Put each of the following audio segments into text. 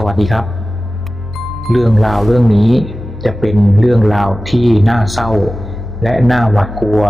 สวัสดีครับ เรื่องราวเรื่องนี้จะเป็นเรื่องราวที่น่าเศร้า และน่าหวาดกลัว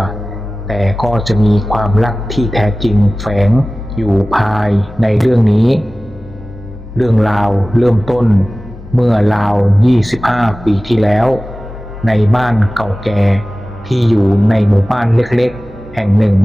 แต่ก็จะมีความรักที่แท้จริงแฝงอยู่ภายในเรื่องนี้ เรื่องราวเริ่มต้นเมื่อราว 25 ปีที่แล้ว ในบ้านเก่าแก่ที่อยู่ในหมู่บ้านเล็กๆ แห่งหนึ่ง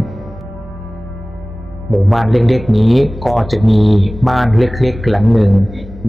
หมู่บ้านเล็กๆนี้ก็จะมีบ้านเล็กๆ หลังหนึ่ง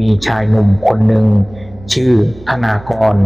มีชายหนุ่มคนหนึ่ง ชื่อธนากร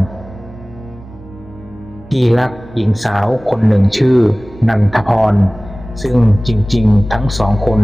ที่รักหญิงสาวคนหนึ่งชื่อ นันทพร ซึ่งจริงๆ ทั้งสองคน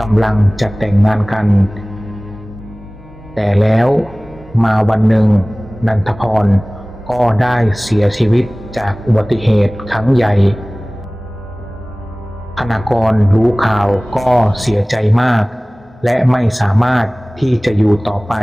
กำลังจะแต่งงานกัน แต่แล้วมาวันหนึ่ง นันทพรก็ได้เสียชีวิตจากอุบัติเหตุครั้งใหญ่ธนากรรู้ข่าวก็เสียใจมาก และไม่สามารถ ที่จะอยู่ต่อไป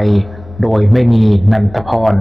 โดยไม่มีนันทพร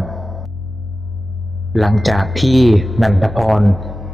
หลังจากที่นันทพร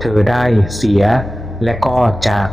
เธอได้เสียและก็จาก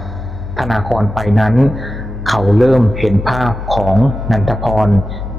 ธนากรไปนั้น เขาเริ่มเห็นภาพของนันทพร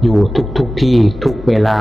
อยู่ทุกๆทที่ทุกเวลา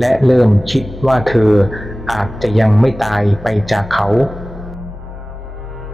และเริ่มคิดว่าเธออาจจะยังไม่ตายไปจากเขา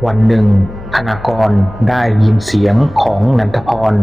วันหนึ่งธนากรได้ยินเสียงของนันทพร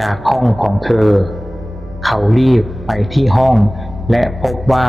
จากห้องของเธอ เขารีบไปที่ห้อง และพบว่า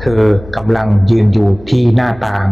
เธอกำลังยืนอยู่ที่หน้าต่าง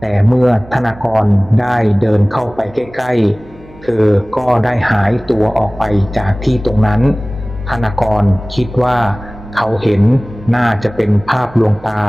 แต่เมื่อธนากรได้เดินเข้าไปใกล้ๆ เธอก็ได้หายตัวออกไปจากที่ตรงนั้น ธนากรคิดว่าเขาเห็นน่าจะเป็นภาพลวงตา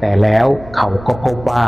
แต่แล้วเขาก็พบว่า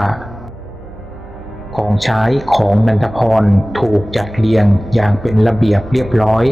ของใช้ของนันทพรถูกจัดเรียงอย่างเป็นระเบียบเรียบร้อย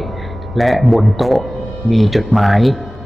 และบนโต๊ะมีจดหมาย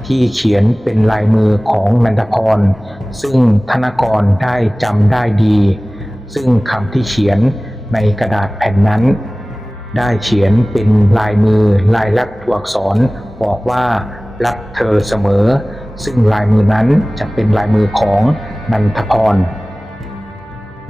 ที่เขียนเป็นลายมือของนันทพร ซึ่งธนกรได้จำได้ดี ซึ่งคำที่เขียนในกระดาษแผ่นนั้น ได้เขียนเป็นลายมือลายลักษณ์ตัวอักษรบอกว่ารักเธอเสมอ ซึ่งลายมือนั้นจะเป็นลายมือของนันทพร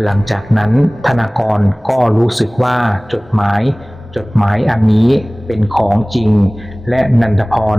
หลังจากนั้นธนากรก็รู้สึกว่าจดหมาย จดหมายอันนี้เป็นของจริง และนันทพร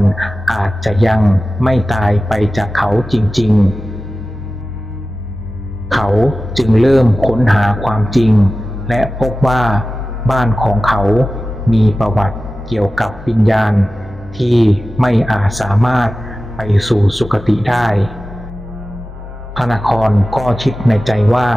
อาจจะยังไม่ตายไปจากเขาจริง ๆ เขาจึงเริ่มค้นหาความจริง และพบว่าบ้านของเขามีประวัติเกี่ยวกับวิญญาณ ที่ไม่อาจสามารถไปสู่สุคติได้ธนากรก็คิดในใจว่า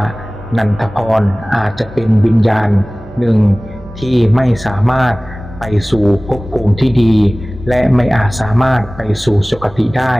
นันทพรอาจจะเป็นวิญญาณหนึ่งที่ไม่สามารถไปสู่ภพภูมิที่ดี และไม่อาจสามารถไปสู่สุคติได้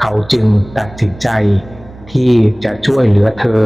เขาจึงตัดสินใจที่จะช่วยเหลือเธอ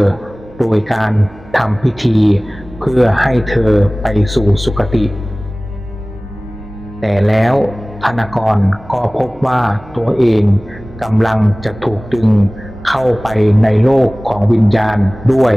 โดยการทำพิธีเพื่อให้เธอไปสู่สุคติ แต่แล้วธนากรก็พบว่าตัวเองกำลังจะถูกดึง เข้าไปในโลกของวิญญาณด้วย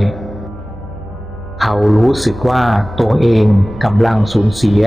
เขารู้สึกว่าตัวเองกำลังสูญเสีย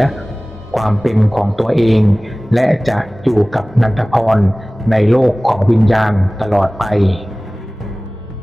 ความเป็นของตัวเอง และจะอยู่กับนันทพรในโลกของวิญญาณตลอดไป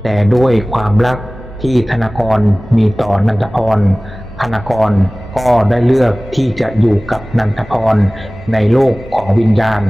แต่ด้วยความรักที่ธนากรมีต่อนันทพรธนากรก็ได้เลือกที่จะอยู่กับนันทพรในโลกของวิญญาณ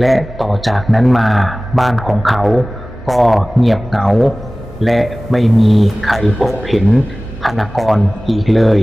และต่อจากนั้นมาบ้านของเขาก็เงียบเหงา และไม่มีใครพบเห็นธนากรอีกเลย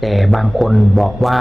แต่บางคนบอกว่า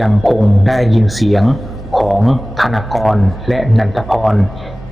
ยังคงได้ยินเสียงของธนากรและนันทพร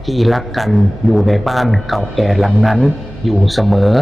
ที่รักกันอยู่ในบ้านเก่าแก่หลังนั้นอยู่เสมอ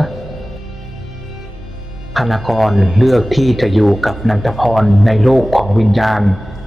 ธนากรเลือกที่จะอยู่กับนันทพรในโลกของวิญญาณ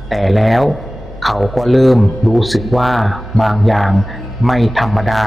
แต่แล้ว เขาก็เริ่มรู้สึกว่าบางอย่างไม่ธรรมดา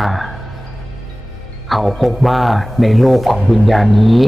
เขาพบว่าในโลกของวิญญาณนี้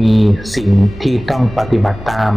มีสิ่งที่ต้องปฏิบัติตาม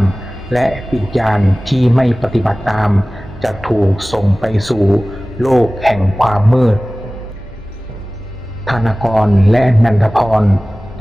และวิญญาณที่ไม่ปฏิบัติตาม จะถูกส่งไปสู่โลกแห่งความมืด ธนากรและนันทพร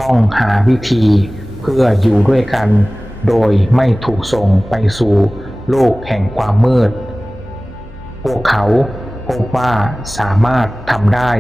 ต้องหาวิธีเพื่ออยู่ด้วยกัน โดยไม่ถูกส่งไปสู่โลกแห่งความมืด พวกเขาพบว่าสามารถทำได้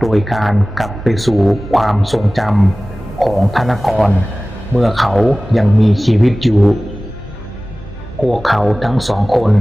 โดยการกลับไปสู่ความทรงจำของธนกร เมื่อเขายังมีชีวิตอยู่ พวกเขาทั้งสองคน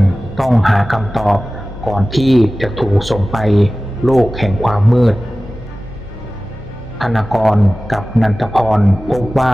ต้องหาคำตอบก่อนที่จะถูกส่งไปโลกแห่งความมืดธนกรกับนันทพรพบว่า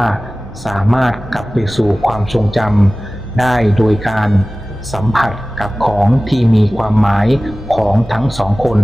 สามารถกลับไปสู่ความทรงจำได้โดยการ สัมผัสกับของที่มีความหมายของทั้งสองคน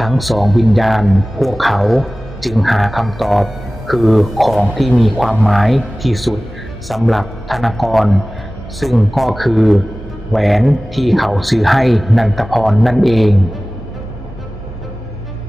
ทั้งสองวิญญาณพวกเขาจึงหาคำตอบคือของที่มีความหมายที่สุดสำหรับธนกร ซึ่งก็คือแหวนที่เขาซื้อให้นันทพรนั่นเอง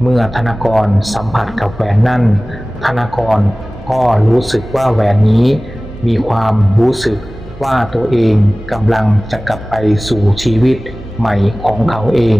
เมื่อธนกรสัมผัสกับแหวนนั่น ธนกรก็รู้สึกว่าแหวนนี้มีความรู้สึก ว่าตัวเองกำลังจะกลับไปสู่ชีวิตใหม่ของเขาเอง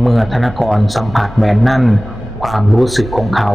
เมื่อธนากรสัมผัสแหวนนั่น ความรู้สึกของเขา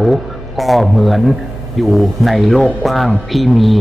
ก็เหมือนอยู่ในโลกกว้างที่มี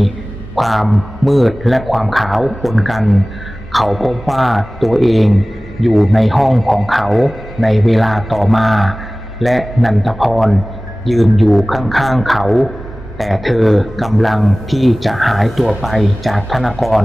ความมืดและความขาวปนกัน เขาพบว่าตัวเองอยู่ในห้องของเขาในเวลาต่อมา และนันทพรยืนอยู่ข้างๆเขา แต่เธอกำลังที่จะหายตัวไปจากธนากร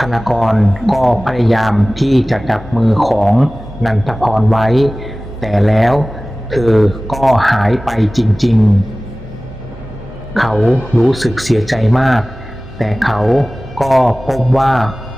ธนากรก็พยายามที่จะจับมือของนันทพรไว้ แต่แล้วเธอก็หายไปจริง ๆ เขารู้สึกเสียใจมาก แต่เขาก็พบว่า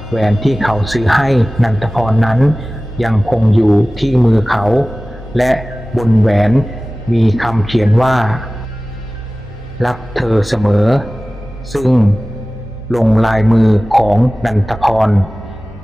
แหวนที่เขาซื้อให้นันทพรนั้น ยังคงอยู่ที่มือเขา และบนแหวนมีคำเขียนว่า รักเธอเสมอ ซึ่งลงลายมือของนันทพร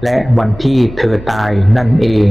และวันที่เธอตายนั่นเอง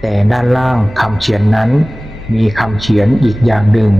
แต่ด้านล่างคำเขียนนั้น มีคำเขียนอีกอย่างหนึ่ง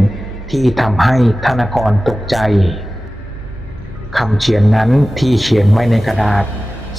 ที่ทำให้ธนกรตกใจคำเขียนนั้นที่เขียนไว้ในกระดาษ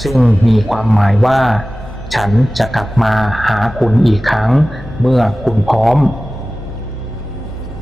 ซึ่งมีความหมายว่า ฉันจะกลับมาหาคุณอีกครั้ง เมื่อคุณพร้อม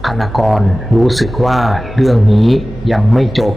ธนากรรู้สึกว่าเรื่องนี้ยังไม่จบ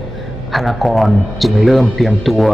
ธนากรจึงเริ่มเตรียมตัว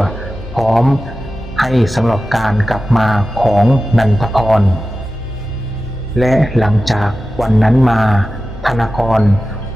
พร้อมให้สำหรับการกลับมาของนันทพร และหลังจากวันนั้นมาธนากร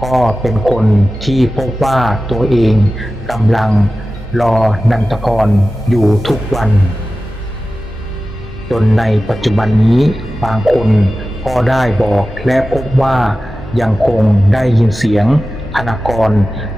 ก็เป็นคนที่พบว่าตัวเองกำลังรอนันทพรอยู่ทุกวัน จนในปัจจุบันนี้บางคนก็ได้บอกและพบว่า ยังคงได้ยินเสียงธนากร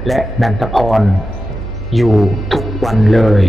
และนันทพร อยู่ทุกวันเลย